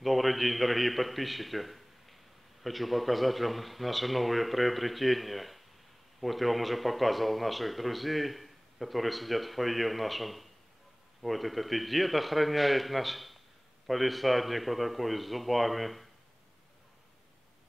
Добрый день, дорогие подписчики. Хочу показать вам наши новые приобретения. Вот я вам уже показывал наших друзей, которые сидят в фойе в нашем. Вот этот и дед охраняет наш полисадник вот такой с зубами.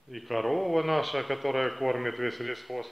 И корова наша, которая кормит весь лесхоз.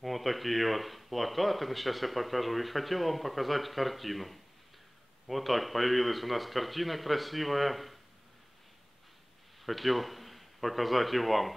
Вот такие вот плакаты. Ну, сейчас я покажу. И хотел вам показать картину. Вот так появилась у нас картина красивая. Хотел показать и вам.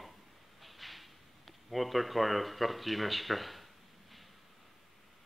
Вот такая вот картиночка.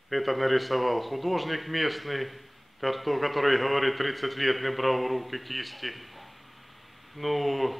Это нарисовал художник местный, который говорит 30 лет не брал руки кисти. Ну,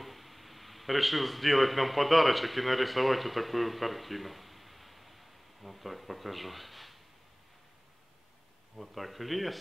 решил сделать нам подарочек и нарисовать вот такую картину. Вот так покажу. Вот так лес,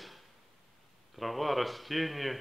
трава, растения.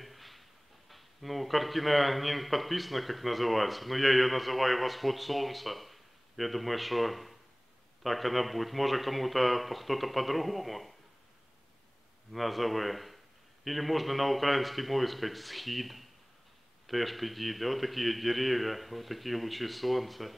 Ну, картина не подписана, как называется, но я ее называю «Восход солнца». Я думаю, что так она будет. Может, кому-то кто-то по-другому назове. Или можно на украинской мове сказать «схид», теж підійде. Вот такие деревья, вот такие лучи солнца.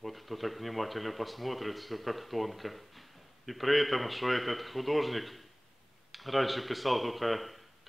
Вот кто так внимательно посмотрит, все как тонко. И при этом, что этот художник раньше писал только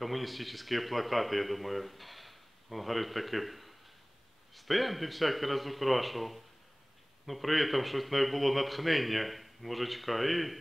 коммунистические плакаты, я думаю. Он говорит, таки стенди всякі разукрашував. Ну при этом щось було натхнення мужичка и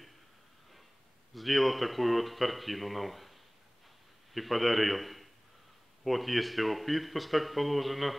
сделал такую вот картину нам и подарил. Вот есть его подпись, как положено.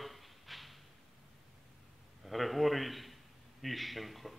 Григорий Ищенко.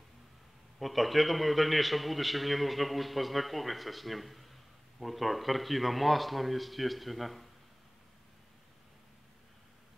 Вот так. Я думаю, в дальнейшем будущем мне нужно будет познакомиться с ним. Вот так. Картина маслом, естественно.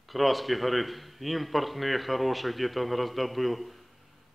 Краски, говорит, импортные, хорошие, где-то он раздобыл.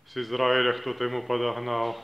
С Израиля кто-то ему подогнал.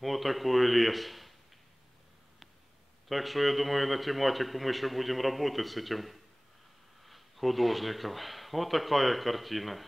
Вот такой лес. Так что я думаю, на тематику мы еще будем работать с этим художником. Вот такая картина.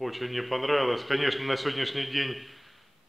Очень мне понравилось. Конечно, на сегодняшний день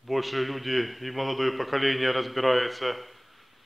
больше люди и молодое поколение разбирается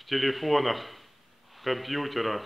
телефонах, компьютерах.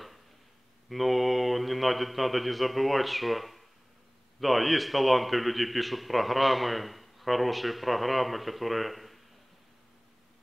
Но не надо, надо не забывать, что да, есть таланты, люди пишут программы, хорошие программы, которые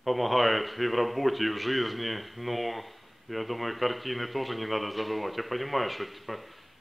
помогают и в работе, и в жизни. Но я думаю, картины тоже не надо забывать. Я понимаю, что типа,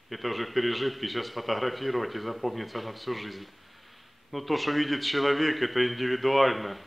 это уже пережитки, сейчас фотографировать и запомнится на всю жизнь. Но то, что видит человек, это индивидуально.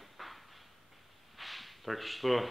Так что,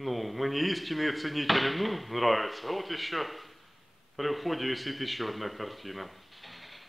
ну, мы не истинные ценители, ну, нравится. А вот еще при входе висит еще одна картина.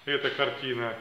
Эта картина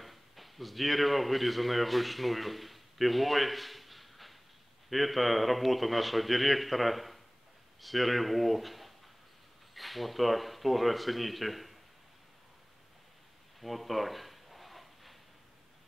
с дерева, вырезанная вручную пилой. Это работа нашего директора Серый Волк. Вот так, тоже оцените. Вот так.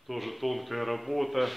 Тоже тонкая работа.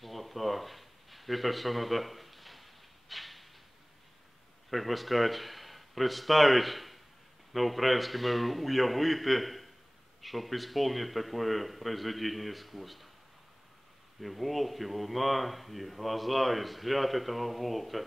Вот так. Это все надо, как бы сказать, представить на украинском уявити, чтобы исполнить такое произведение искусства. И волк, и луна, и глаза, и взгляд этого волка,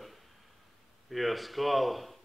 и оскал.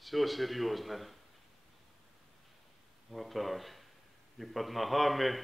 Все серьезно. Вот так. И под ногами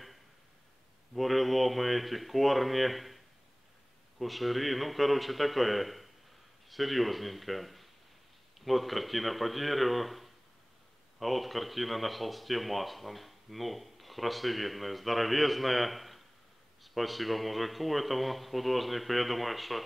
буреломы эти, корни, кушери. Ну, короче, такая серьезненькая. Вот картина по дереву, а вот картина на холсте маслом. Ну, красивенная, здоровезная. Спасибо мужику этому художнику. Я думаю, что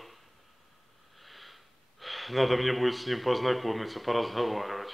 надо мне будет с ним познакомиться, поразговаривать.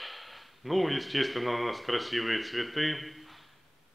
Ну, естественно, у нас красивые цветы,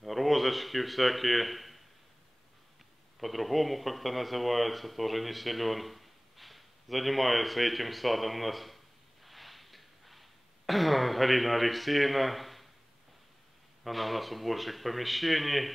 розочки всякие. По-другому как-то называется, тоже не силен. Занимается этим садом у нас Галина Алексеевна. Она у нас уборщик помещений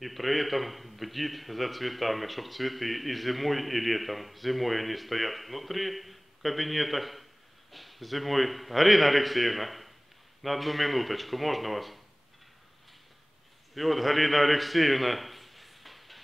и при этом бдит за цветами, чтобы цветы и зимой, и летом. Зимой они стоят внутри в кабинетах, зимой. Галина Алексеевна, на одну минуточку, можно вас? И вот Галина Алексеевна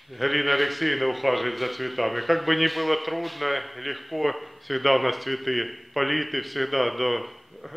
Галина Алексеевна ухаживает за цветами. Как бы ни было трудно, легко, всегда у нас цветы политы, всегда до,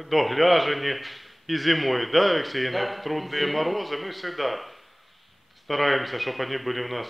до гляжени. И зимой, да, Алексеевна, Да, трудные зимой. морозы мы всегда стараемся, чтобы они были у нас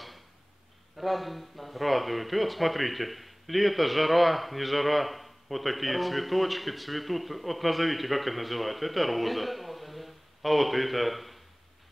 Радует нас. радуют. И вот смотрите, лето, жара, не жара, вот такие Розы. цветочки цветут. Вот назовите, как это называется? Это роза. Это роза, да. А вот это,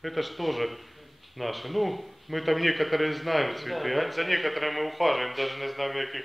это ж тоже наши. Ну, мы там некоторые знаем цветы, Да. а за некоторыми мы ухаживаем, даже не знаем, як їх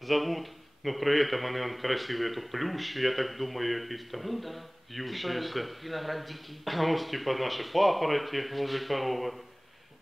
зовут. Но при этом они он красивые, то плющі, я так думаю, якісь там Ну да. вьющиеся. Типа виноград дикий. А ось типа наши папороти возле коровы.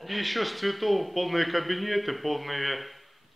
И еще с цветов полные кабинеты, полные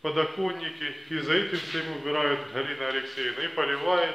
подоконники. И за этим всем убирает Галина Алексеевна. И поливает,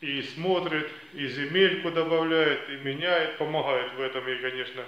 и смотрит, и земельку добавляет, и меняет, помогает в этом. И, конечно,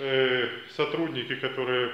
э, сотрудники, которые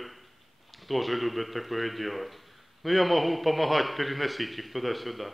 тоже любят такое делать. Но я могу помогать переносить их туда-сюда.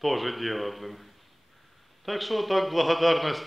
Тоже дело, блин. Так что так благодарность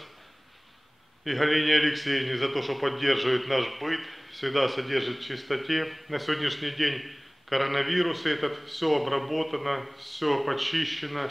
и Галине Алексеевне за то, что поддерживает наш быт, всегда содержит чистоте. На сегодняшний день коронавирус этот, все обработано, все почищено,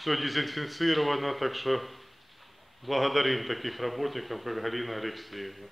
все дезинфицировано, так что благодарим таких работников, как Галина Алексеевна.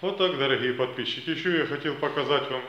Вот так, дорогие подписчики. Еще я хотел показать вам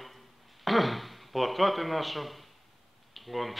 плакаты наши. Вон,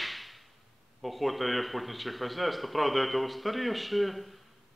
охота и охотничье хозяйство. Правда, это устаревшие,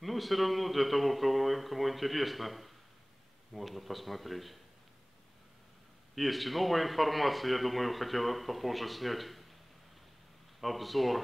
но все равно для того, кому, кому интересно, можно посмотреть. Есть и новая информация, я думаю, хотела попозже снять обзор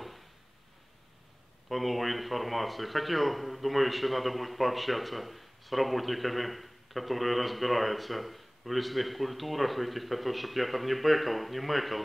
по новой информации. Хотел, думаю, еще надо будет пообщаться с работниками, которые разбираются в лесных культурах, этих, которые, чтобы я там не бэкал, не мэкал,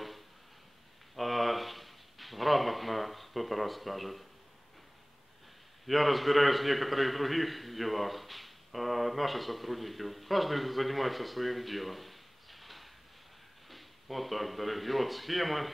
а грамотно кто-то расскажет. Я разбираюсь в некоторых других делах, а наши сотрудники, каждый занимается своим делом. Вот так, дорогие. Вот схемы.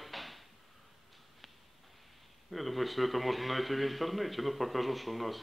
Я думаю, все это можно найти в интернете. Ну, покажу, что у нас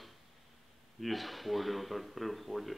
есть поле, вот так, при входе.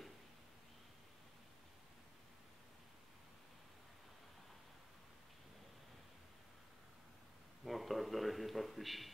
Вот так, дорогие подписчики.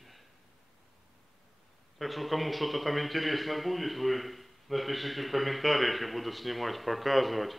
Так что, кому что-то там интересно будет, вы напишите в комментариях, я буду снимать, показывать.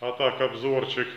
А так, обзорчик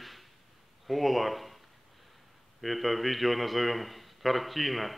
пола. Это видео назовем картина.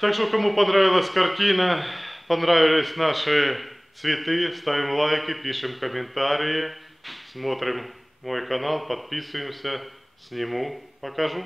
Так что, кому понравилась картина, понравились наши цветы, ставим лайки, пишем комментарии, смотрим мой канал, подписываемся, сниму, покажу.